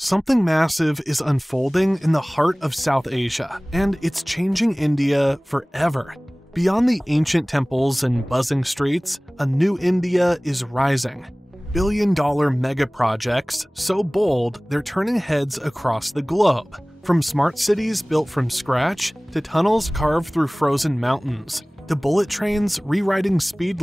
Something massive is unfolding in the heart of South Asia, and it's changing India forever. Beyond the ancient temples and buzzing streets, a new India is rising. Billion dollar mega projects, so bold they're turning heads across the globe. From smart cities built from scratch, to tunnels carved through frozen mountains, to bullet trains rewriting speed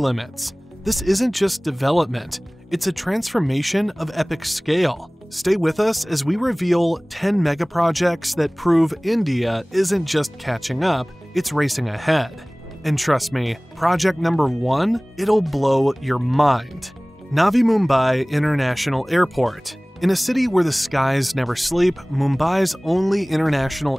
limits. This isn't just development, it's a transformation of epic scale. Stay with us as we reveal 10 megaprojects that prove India isn't just catching up, it's racing ahead. And trust me, project number one, it'll blow your mind. Navi Mumbai International Airport. In a city where the skies never sleep, Mumbai's only international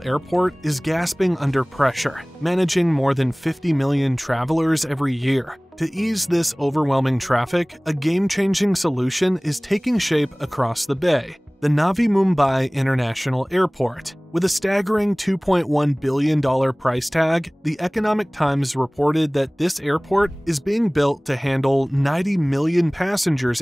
airport is gasping under pressure, managing more than 50 million travelers every year. To ease this overwhelming traffic, a game changing solution is taking shape across the bay the Navi Mumbai International Airport. With a staggering $2.1 billion price tag, the Economic Times reported that this airport is being built to handle 90 million passengers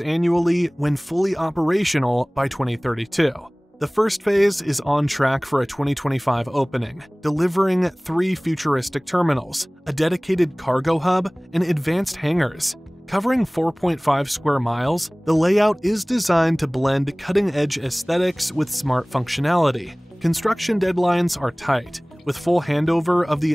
annually when fully operational by 2032. The first phase is on track for a 2025 opening, delivering three futuristic terminals, a dedicated cargo hub, and advanced hangars. Covering 4.5 square miles, the layout is designed to blend cutting edge aesthetics with smart functionality. Construction deadlines are tight, with full handover of the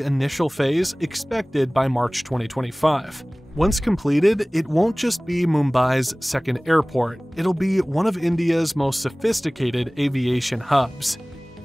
initial phase expected by March 2025. Once completed, it won't just be Mumbai's second airport, it'll be one of India's most sophisticated aviation hubs.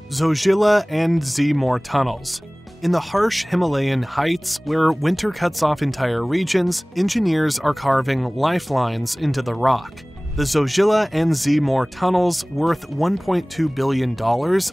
Zojila and Z-Morh tunnels. In the harsh Himalayan heights, where winter cuts off entire regions, engineers are carving lifelines into the rock. The Zojila and Z-Morh tunnels, worth $1.2 billion,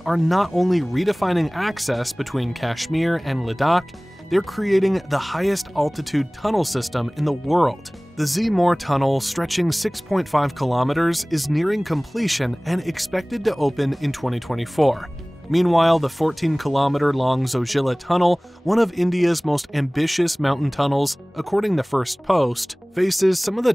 are not only redefining access between Kashmir and Ladakh, they're creating the highest altitude tunnel system in the world. The Z-Morh Tunnel, stretching 6.5 kilometers, is nearing completion and expected to open in 2024. Meanwhile, the 14 kilometer long Zojila Tunnel, one of India's most ambitious mountain tunnels, according to First Post, faces some of the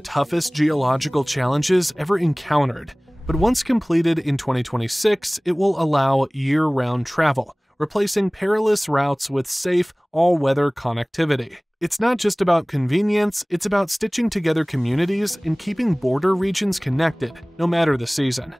toughest geological challenges ever encountered. But once completed in 2026, it will allow year round travel, replacing perilous routes with safe, all weather connectivity. It's not just about convenience, it's about stitching together communities and keeping border regions connected, no matter the season.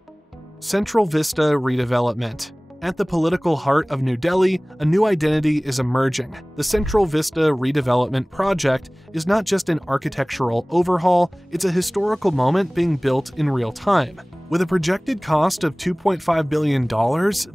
Central Vista Redevelopment at the political heart of New Delhi, a new identity is emerging. The Central Vista redevelopment project is not just an architectural overhaul, it's a historical moment being built in real time. With a projected cost of $2.5 billion,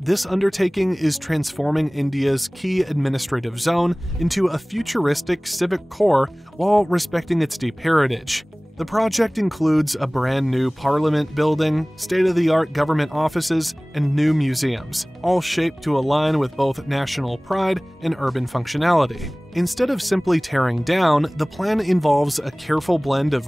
this undertaking is transforming India's key administrative zone into a futuristic civic core while respecting its deep heritage. The project includes a brand new parliament building, state of the art government offices, and new museums, all shaped to align with both national pride and urban functionality. Instead of simply tearing down, the plan involves a careful blend of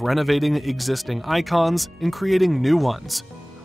renovating existing icons and creating new ones.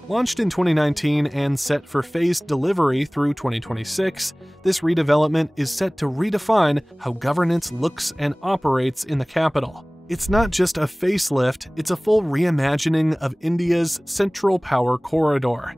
Launched in 2019 and set for phased delivery through 2026, this redevelopment is set to redefine how governance looks and operates in the capital. It's not just a facelift, it's a full reimagining of India's central power corridor.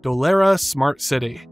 Dholera Smart City.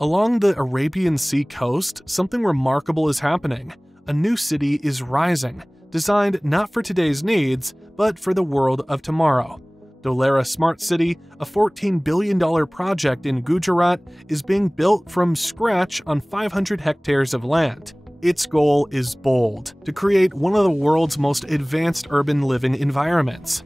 Along the Arabian Sea coast, something remarkable is happening. A new city is rising, designed not for today's needs, but for the world of tomorrow. Dholera Smart City, a $14 billion project in Gujarat, is being built from scratch on 500 hectares of land. Its goal is bold to create one of the world's most advanced urban living environments.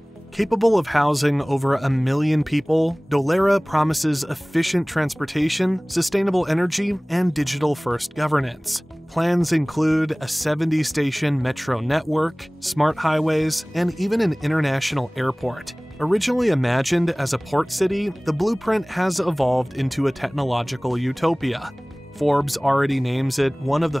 Capable of housing over a million people, Dholera promises efficient transportation, sustainable energy, and digital first governance. Plans include a 70 station metro network, smart highways, and even an international airport. Originally imagined as a port city, the blueprint has evolved into a technological utopia. Forbes already names it one of the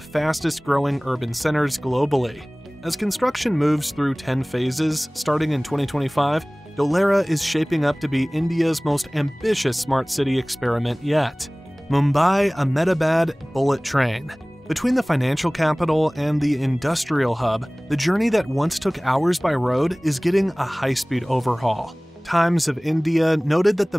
fastest growing urban centers globally. As construction moves through 10 phases, starting in 2025, Dholera is shaping up to be India's most ambitious smart city experiment yet. Mumbai Ahmedabad Bullet Train. Between the financial capital and the industrial hub, the journey that once took hours by road is getting a high speed overhaul. Times of India noted that the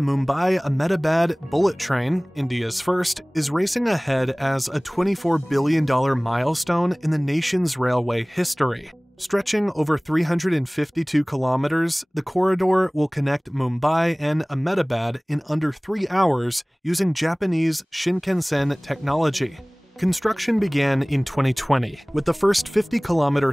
Mumbai Ahmedabad bullet train, India's first, is racing ahead as a $24 billion milestone in the nation's railway history. Stretching over 352 kilometers, the corridor will connect Mumbai and Ahmedabad in under three hours using Japanese Shinkansen technology. Construction began in 2020, with the first 50 kilometer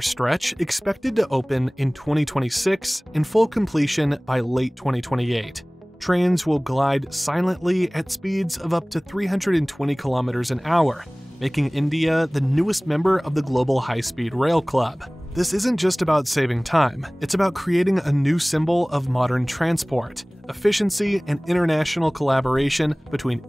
stretch expected to open in 2026 and full completion by late 2028. Trains will glide silently at speeds of up to 320 kilometers an hour, making India the newest member of the Global High Speed Rail Club. This isn't just about saving time, it's about creating a new symbol of modern transport, efficiency, and international collaboration between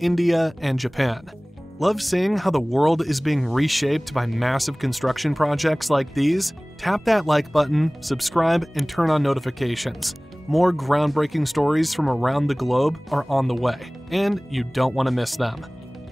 India and Japan. Love seeing how the world is being reshaped by massive construction projects like these? Tap that like button, subscribe, and turn on notifications. More groundbreaking stories from around the globe are on the way, and you don't want to miss them.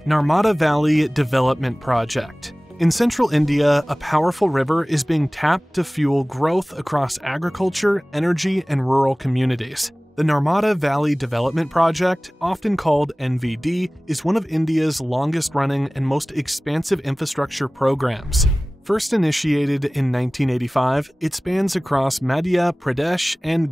Narmada Valley Development Project in central India, a powerful river is being tapped to fuel growth across agriculture, energy, and rural communities. The Narmada Valley Development Project, often called NVD, is one of India's longest running and most expansive infrastructure programs. First initiated in 1985, it spans across Madhya Pradesh and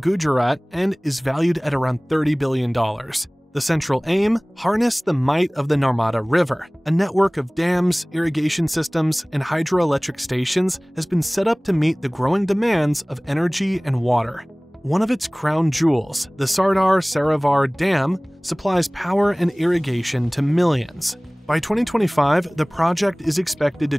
Gujarat and is valued at around $30 billion. The central aim harness the might of the Narmada River. A network of dams, irrigation systems, and hydroelectric stations has been set up to meet the growing demands of energy and water. One of its crown jewels, the Sardar Sarovar Dam, supplies power and irrigation to millions. By 2025, the project is expected to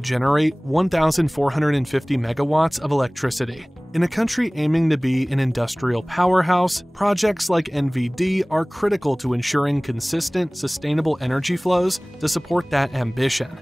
generate 1,450 megawatts of electricity. In a country aiming to be an industrial powerhouse, projects like NVD are critical to ensuring consistent, sustainable energy flows to support that ambition.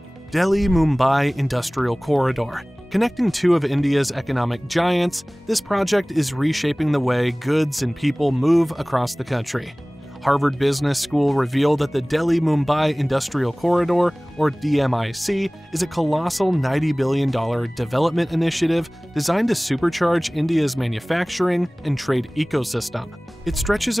Delhi Mumbai Industrial Corridor. Connecting two of India's economic giants, this project is reshaping the way goods and people move across the country. Harvard Business School revealed that the Delhi Mumbai Industrial Corridor, or DMIC, is a colossal $90 billion development initiative designed to supercharge India's manufacturing and trade ecosystem. It stretches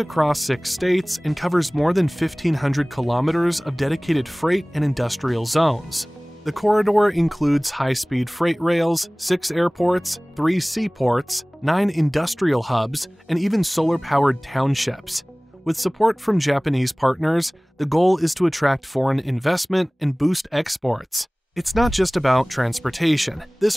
across six states and covers more than 1,500 kilometers of dedicated freight and industrial zones. The corridor includes high speed freight rails, six airports, three seaports, nine industrial hubs, and even solar powered townships. With support from Japanese partners, the goal is to attract foreign investment and boost exports. It's not just about transportation. This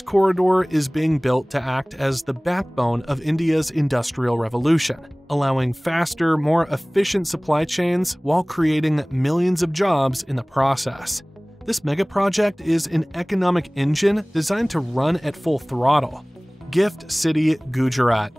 corridor is being built to act as the backbone of India's industrial revolution, allowing faster, more efficient supply chains while creating millions of jobs in the process. This mega project is an economic engine designed to run at full throttle. Gift City, Gujarat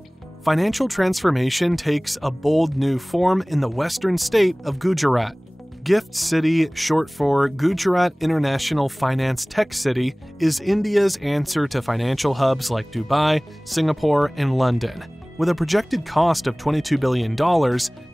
Financial transformation takes a bold new form in the western state of Gujarat. Gift City, short for Gujarat International Finance Tech City, is India's answer to financial hubs like Dubai, Singapore, and London. With a projected cost of $22 billion,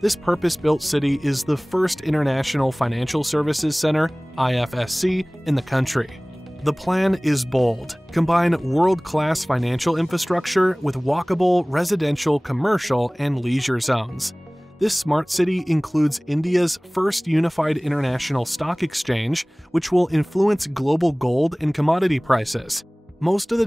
this purpose built city is the first international financial services center, IFSC, in the country. The plan is bold. Combine world class financial infrastructure with walkable residential, commercial, and leisure zones. This smart city includes India's first unified international stock exchange, which will influence global gold and commodity prices. Most of the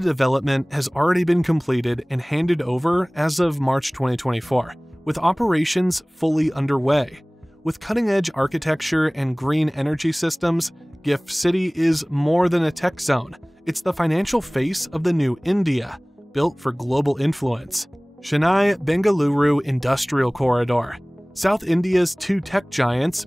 development has already been completed and handed over as of March 2024, with operations fully underway. With cutting edge architecture and green energy systems, Gift City is more than a tech zone, it's the financial face of the new India, built for global influence. Chennai Bengaluru Industrial Corridor. South India's two tech giants,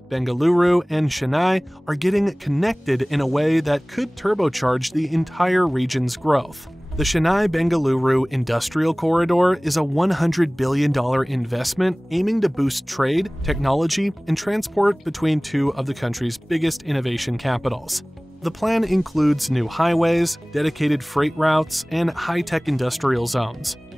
Bengaluru and Chennai, are getting connected in a way that could turbocharge the entire region's growth. The Chennai Bengaluru Industrial Corridor is a $100 billion investment aiming to boost trade, technology, and transport between two of the country's biggest innovation capitals. The plan includes new highways, dedicated freight routes, and high tech industrial zones.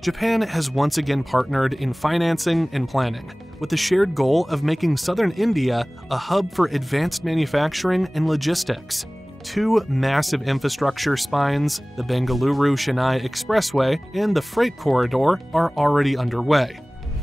Japan has once again partnered in financing and planning, with the shared goal of making southern India a hub for advanced manufacturing and logistics two massive infrastructure spines, the Bengaluru Chennai Expressway and the Freight Corridor, are already underway.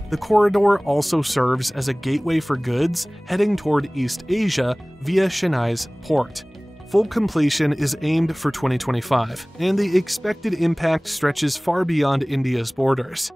The corridor also serves as a gateway for goods heading toward East Asia via Chennai's port. Full completion is aimed for 2025, and the expected impact stretches far beyond India's borders.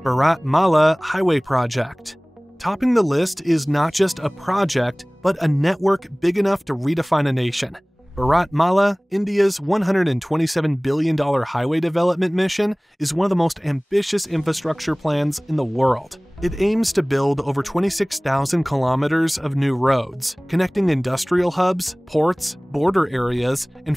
Bharat Mala Highway Project Topping the list is not just a project, but a network big enough to redefine a nation. Bharat Mala, India's $127 billion highway development mission, is one of the most ambitious infrastructure plans in the world. It aims to build over 26,000 kilometers of new roads, connecting industrial hubs, ports, border areas, and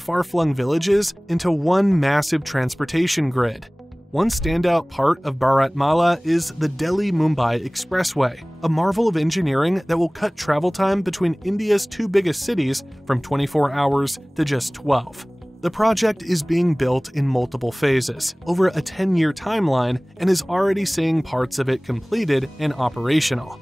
far flung villages into one massive transportation grid. One standout part of Bharatmala is the Delhi Mumbai Expressway, a marvel of engineering that will cut travel time between India's two biggest cities from 24 hours to just 12. The project is being built in multiple phases, over a 10 year timeline, and is already seeing parts of it completed and operational.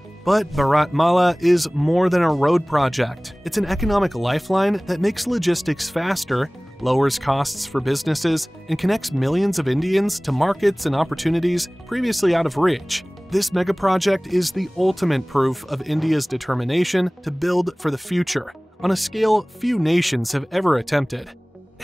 But Bharatmala is more than a road project. It's an economic lifeline that makes logistics faster lowers costs for businesses, and connects millions of Indians to markets and opportunities previously out of reach. This megaproject is the ultimate proof of India's determination to build for the future, on a scale few nations have ever attempted.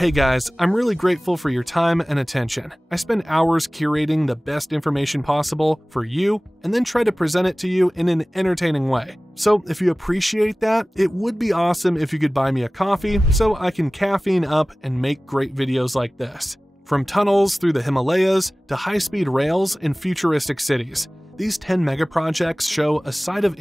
Hey guys, I'm really grateful for your time and attention. I spend hours curating the best information possible for you and then try to present it to you in an entertaining way. So if you appreciate that, it would be awesome if you could buy me a coffee so I can caffeine up and make great videos like this. From tunnels through the Himalayas to high-speed rails in futuristic cities, these 10 megaprojects show a side of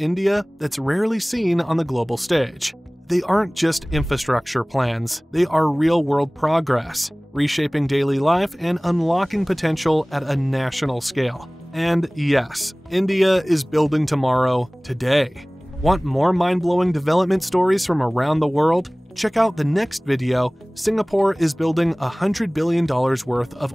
India that's rarely seen on the global stage. They aren't just infrastructure plans, they are real world progress, reshaping daily life and unlocking potential at a national scale. And yes, India is building tomorrow today. Want more mind blowing development stories from around the world? Check out the next video Singapore is building $100 billion worth of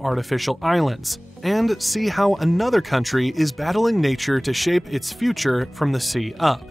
artificial islands, and see how another country is battling nature to shape its future from the sea up.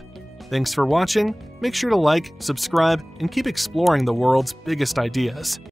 Thanks for watching, make sure to like, subscribe, and keep exploring the world's biggest ideas.